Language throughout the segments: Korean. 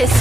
회수.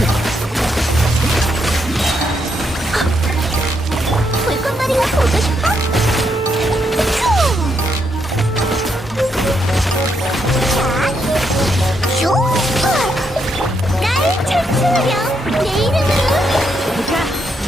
불꽃말이가 보고 싶어?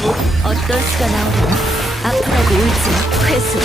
어, 어떤 수가 나오려나 아프다고 울지 마 회수.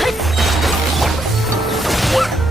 헐! 야!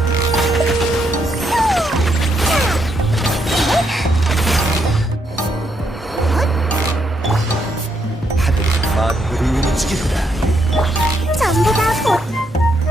움직인다. 전부 다 보.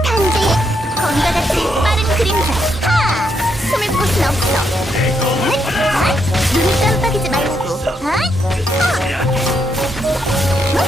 단지 검과 같이 빠른 그림자. 하! 숨을 곳은 없어. 헛! 헛! 눈 깜빡이지 말라고. 헛! 하! 헛!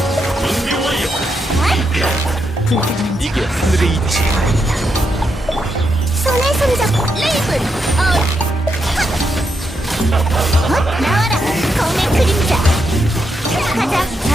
이게 하늘의 이치. 손에 손잡고 레이븐. 어. 헛! 나와라. 검의 그림자. 가자.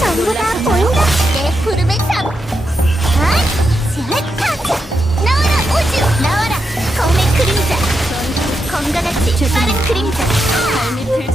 전부 다 보인다 내 부름에 답 아! 스타트 나와라 우주 나와라 검의 그림자 검과 같이 빠른 그림자 야! 아!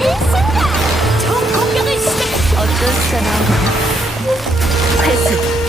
반짝이는 순간. 총 공격을 시작. 어떤 수가 나오려나? 회수.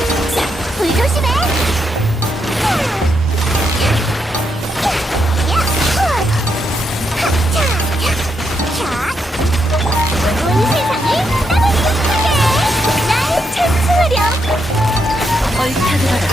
얽혀들어라.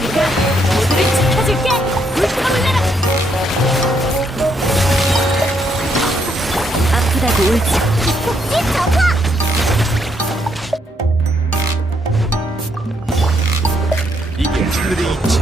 내가 모두를 지켜줄게. 울지. 기폭제 저파. 이게 하늘의 이치.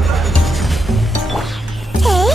헤이!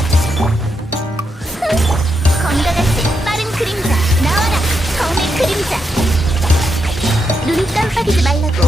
검과 같이 빠른 그림자 나와라 검의 그림자 눈 깜빡이지 말라고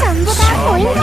전부 다 보인다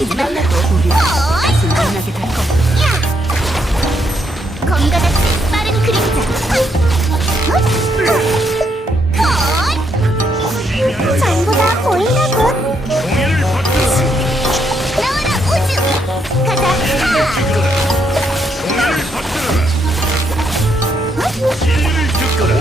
눈 깜빡이지 말라고 어이! 만나게 될 거. 야! 검과 같이 빠른 그림자. 헛! 헛! 헛! 전부 다 보인다고. 나와라 우주. 가자. 하!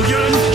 이게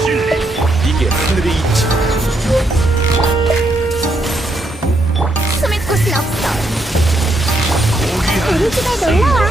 우리 집에 놀러와.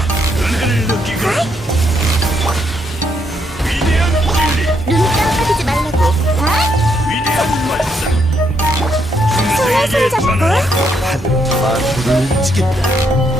눈 깜빡이지 말라고. 헛! 손에 손잡고. 하늘이 만물을 움직인다.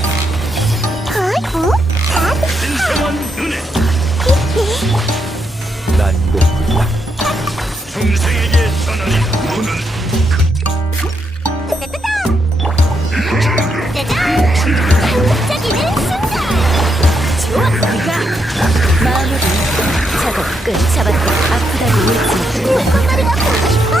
아프다고 울지.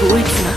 고 울지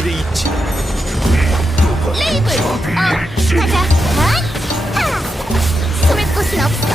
하늘의 이치 레이블 어! 가자 핫! 하! 숨을 곳은 없어